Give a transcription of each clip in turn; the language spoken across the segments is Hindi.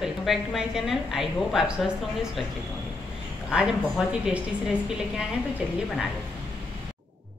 Welcome back to my channel I hope आप स्वस्थ होंगे, सुरक्षित होंगे। तो आज हम बहुत ही टेस्टी सी रेसिपी लेके आए हैं तो चलिए बना लेते हैं।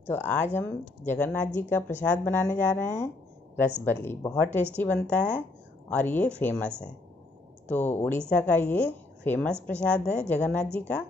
तो आज हम जगन्नाथ जी का प्रसाद बनाने जा रहे हैं रसबली बहुत टेस्टी बनता है और ये फ़ेमस है। तो उड़ीसा का ये फ़ेमस प्रसाद है जगन्नाथ जी का।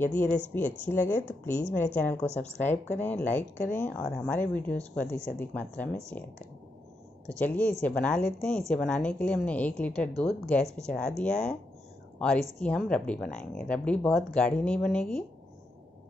यदि ये रेसिपी अच्छी लगे तो प्लीज़ मेरे चैनल को सब्सक्राइब करें लाइक करें और हमारे वीडियोज़ को अधिक से अधिक मात्रा में शेयर करें। तो चलिए इसे बना लेते हैं। इसे बनाने के लिए हमने एक लीटर दूध गैस पे चढ़ा दिया है और इसकी हम रबड़ी बनाएँगे। रबड़ी बहुत गाढ़ी नहीं बनेगी।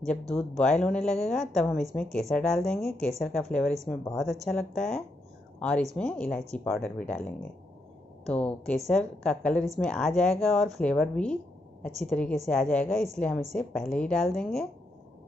जब दूध बॉयल होने लगेगा, तब हम इसमें केसर डाल देंगे। केसर का फ्लेवर इसमें बहुत अच्छा लगता है और इसमें इलायची पाउडर भी डालेंगे। तो केसर का कलर इसमें आ जाएगा और फ्लेवर भी अच्छी तरीके से आ जाएगा, इसलिए हम इसे पहले ही डाल देंगे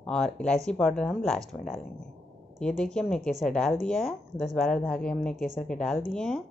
और इलायची पाउडर हम लास्ट में डालेंगे। तो ये देखिए हमने केसर डाल दिया है। दस बारह धागे हमने केसर के डाल दिए हैं।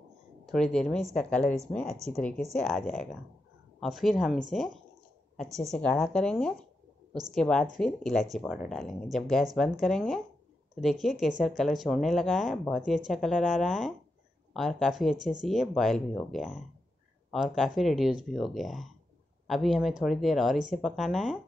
थोड़ी देर में इसका कलर इसमें अच्छी तरीके से आ जाएगा। और फिर हम इसे अच्छे से गाढ़ा करेंगे। उसके बाद फिर इलायची पाउडर डालेंगे। जब गैस बंद करेंगे तो देखिए केसर कलर छोड़ने लगा है। बहुत ही अच्छा कलर आ रहा है और काफ़ी अच्छे से ये बॉयल भी हो गया है और काफ़ी रिड्यूस भी हो गया है। अभी हमें थोड़ी देर और इसे पकाना है।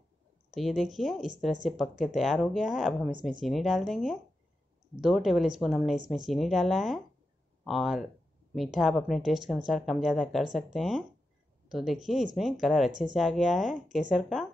तो ये देखिए इस तरह से पक के तैयार हो गया है। अब हम इसमें चीनी डाल देंगे। दो टेबल स्पून हमने इसमें चीनी डाला है और मीठा आप अपने टेस्ट के अनुसार कम ज़्यादा कर सकते हैं। तो देखिए, इसमें कलर अच्छे से आ गया है केसर का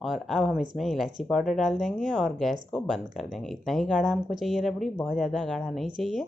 और अब हम इसमें इलायची पाउडर डाल देंगे और गैस को बंद कर देंगे। इतना ही गाढ़ा हमको चाहिए रबड़ी, बहुत ज़्यादा गाढ़ा नहीं चाहिए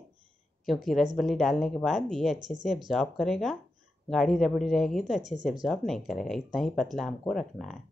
क्योंकि रसबल्ली डालने के बाद ये अच्छे से एब्जॉर्ब करेगा। गाढ़ी रबड़ी रहेगी तो अच्छे से एब्जॉर्ब नहीं करेगा, इतना ही पतला हमको रखना है।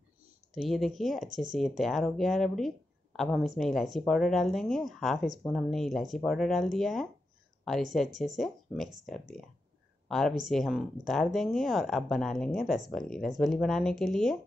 तो ये देखिए, अच्छे से ये तैयार हो गया है रबड़ी। अब हम इसमें इलायची पाउडर डाल देंगे। हाफ़ स्पून हमने इलायची पाउडर डाल दिया है और इसे अच्छे से मिक्स कर दिया। और अब इसे हम उतार देंगे और अब बना लेंगे रसबल्ली। रसबल्ली बनाने के लिए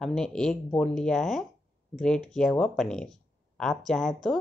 हमने एक बोल लिया है, ग्रेट किया हुआ पनीर। आप चाहें तो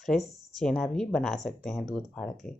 फ्रेश छेना भी बना सकते हैं दूध फाड़ के।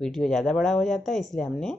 वीडियो ज़्यादा बड़ा हो जाता है, इसलिए हमने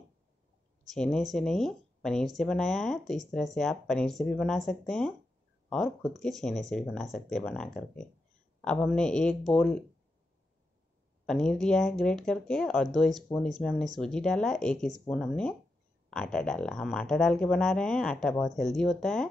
छेने से नहीं, पनीर से बनाया है। तो इस तरह से आप पनीर से भी बना सकते हैं और ख़ुद के छेने से भी बना सकते हैं बना करके। अब हमने एक बोल पनीर लिया है ग्रेट करके और दो स्पून इसमें हमने सूजी डाला, एक स्पून हमने आटा डाला। हम आटा डाल के बना रहे हैं, आटा बहुत हेल्दी होता है।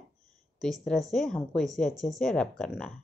तो इस तरह से हमको इसे अच्छे से रब करना है।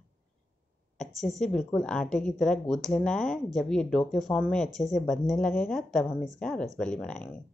अच्छे से बिल्कुल आटे की तरह गूँथ लेना है। जब ये डो के फॉर्म में अच्छे से बंधने लगेगा, तब हम इसका रसबली बनाएँगे।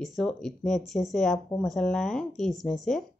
इसको इतने अच्छे से आपको मसलना है कि इसमें से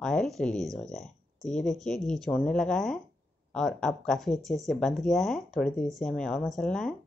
ऑयल रिलीज़ हो जाए। तो ये देखिए, घी छोड़ने लगा है। और अब काफ़ी अच्छे से बंध गया है। थोड़ी देर इसे हमें और मसलना है।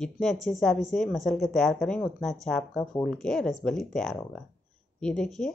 जितने अच्छे से आप इसे मसल के तैयार करेंगे, उतना अच्छा आपका फूल के रसबली तैयार होगा। ये देखिए,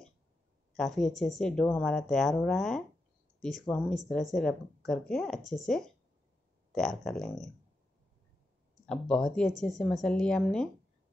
काफ़ी अच्छे से डो हमारा तैयार हो रहा है। तो इसको हम इस तरह से रब करके अच्छे से तैयार कर लेंगे। अब बहुत ही अच्छे से मसल लिया हमने।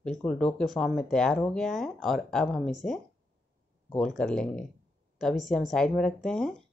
बिल्कुल डो के फॉर्म में तैयार हो गया है और अब हम इसे गोल कर लेंगे। तो अब इसे हम साइड में रखते हैं।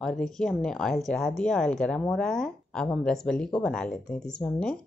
और देखिए, हमने ऑयल चढ़ा दिया ऑयल गर्म हो रहा है। अब हम रसबल्ली को बना लेते हैं, जिसमें हमने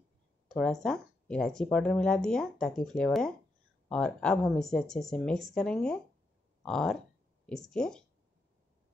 थोड़ा सा इलायची पाउडर मिला दिया ताकि फ्लेवर है और अब हम इसे अच्छे से मिक्स करेंगे और इसके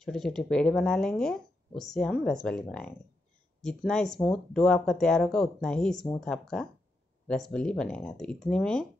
छोटे छोटे पेड़े बना लेंगे, उससे हम रसबल्ली बनाएँगे। जितना स्मूथ डो आपका तैयार होगा, उतना ही स्मूथ आपका रसबल्ली बनेगा। तो इतने में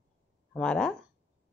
हमारा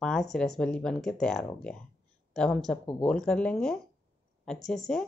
पाँच रसबल्ली बन के तैयार हो गया है। तब हम सबको गोल कर लेंगे, अच्छे से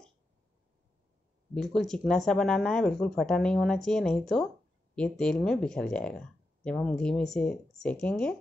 बिल्कुल चिकना सा बनाना है, बिल्कुल फटा नहीं होना चाहिए, नहीं तो ये तेल में बिखर जाएगा। जब हम घी में इसे सेकेंगे,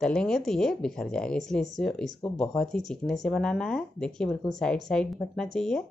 तलेंगे तो ये बिखर जाएगा। इसलिए इसे, इसको बहुत ही चिकने से बनाना है। देखिए बिल्कुल साइड साइड फटना चाहिए।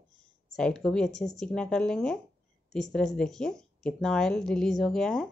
साइड को भी अच्छे से चिकना कर लेंगे। तो इस तरह से देखिए कितना ऑयल रिलीज़ हो गया है।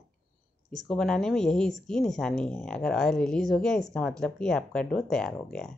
इसको बनाने में यही इसकी निशानी है। अगर ऑयल रिलीज़ हो गया, इसका मतलब कि आपका डो तैयार हो गया है।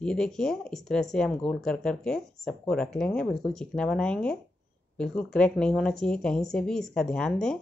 तो ये देखिए, इस तरह से हम गोल कर कर के सबको रख लेंगे। बिल्कुल चिकना बनाएँगे। बिल्कुल क्रैक नहीं होना चाहिए, कहीं से भी इसका ध्यान दें,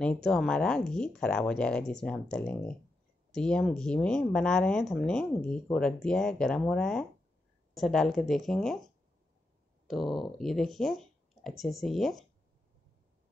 नहीं तो हमारा घी ख़राब हो जाएगा जिसमें हम तलेंगे। तो ये हम घी में बना रहे हैं तो हमने घी को रख दिया है, गर्म हो रहा है ऐसा डाल के देखेंगे। तो ये देखिए, अच्छे से ये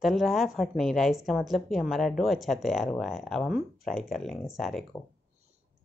तल रहा है, फट नहीं रहा है। इसका मतलब कि हमारा डो अच्छा तैयार हुआ है। अब हम फ्राई कर लेंगे सारे को।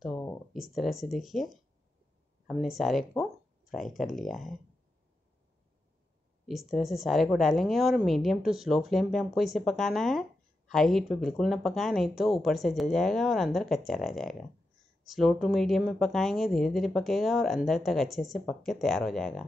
तो इस तरह से देखिए, हमने सारे को फ्राई कर लिया है। इस तरह से सारे को डालेंगे और मीडियम टू स्लो फ्लेम पे हमको इसे पकाना है। हाई हीट पे बिल्कुल ना पकाएँ, नहीं तो ऊपर से जल जाएगा और अंदर कच्चा रह जाएगा। स्लो टू मीडियम में पकाएँगे धीरे धीरे पकेगा और अंदर तक अच्छे से पक के तैयार हो जाएगा।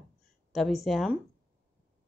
तब इसे हम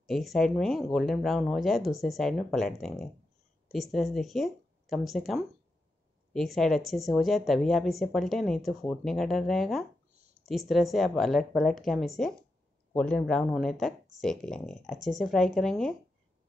एक साइड में गोल्डन ब्राउन हो जाए, दूसरे साइड में पलट देंगे। तो इस तरह से देखिए, कम से कम एक साइड अच्छे से हो जाए, तभी आप इसे पलटें, नहीं तो फूटने का डर रहेगा। तो इस तरह से आप अलट पलट के हम इसे गोल्डन ब्राउन होने तक सेक लेंगे। अच्छे से फ्राई करेंगे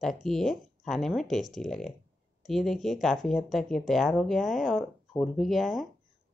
ताकि ये खाने में टेस्टी लगे। तो ये देखिए, काफ़ी हद तक ये तैयार हो गया है और फूल भी गया है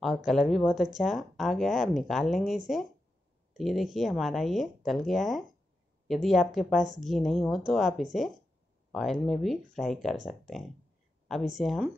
और कलर भी बहुत अच्छा आ गया है। अब निकाल लेंगे इसे। तो ये देखिए, हमारा ये तल गया है। यदि आपके पास घी नहीं हो तो आप इसे ऑयल में भी फ्राई कर सकते हैं। अब इसे हम,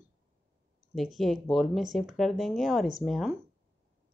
देखिए, एक बोल में शिफ्ट कर देंगे और इसमें हम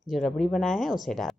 जो रबड़ी बनाए हैं उसे डाल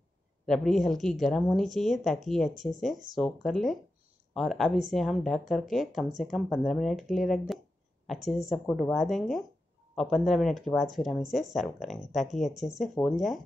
रबड़ी हल्की गर्म होनी चाहिए ताकि ये अच्छे से सोख कर ले। और अब इसे हम ढक करके कम से कम पंद्रह मिनट के लिए रख दें। अच्छे से सबको डुबा देंगे और पंद्रह मिनट के बाद फिर हम इसे सर्व करेंगे ताकि ये अच्छे से फूल जाए।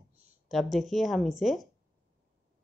तो अब देखिए हम इसे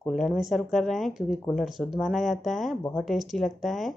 कुल्हड़ में सर्व कर रहे हैं क्योंकि कुल्हड़ शुद्ध माना जाता है, बहुत टेस्टी लगता है।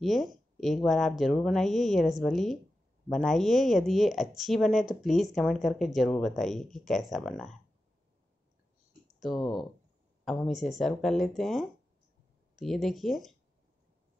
ये एक बार आप ज़रूर बनाइए, ये रसबली बनाइए। यदि ये अच्छी बने तो प्लीज़ कमेंट करके ज़रूर बताइए कि कैसा बना है। तो अब हम इसे सर्व कर लेते हैं। तो ये देखिए,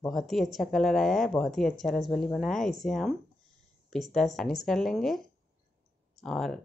बहुत ही अच्छा कलर आया है, बहुत ही अच्छा रसबली बना है। इसे हम पिस्ता सानिस कर लेंगे और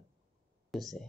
उसे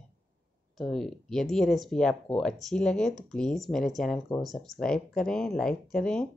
तो यदि ये रेसिपी आपको अच्छी लगे तो प्लीज़ मेरे चैनल को सब्सक्राइब करें लाइक करें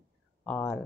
और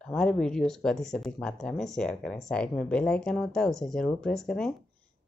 हमारे वीडियोस को अधिक से अधिक मात्रा में शेयर करें। साइड में बेल आइकन होता है, उसे ज़रूर प्रेस करें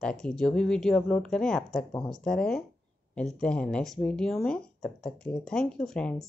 ताकि जो भी वीडियो अपलोड करें आप तक पहुँचता रहे। मिलते हैं नेक्स्ट वीडियो में तब तक के लिए थैंक यू फ्रेंड्स